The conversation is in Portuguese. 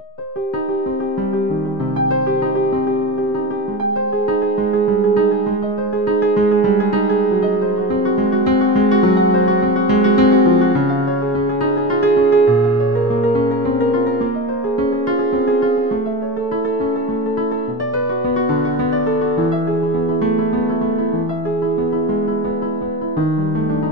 Música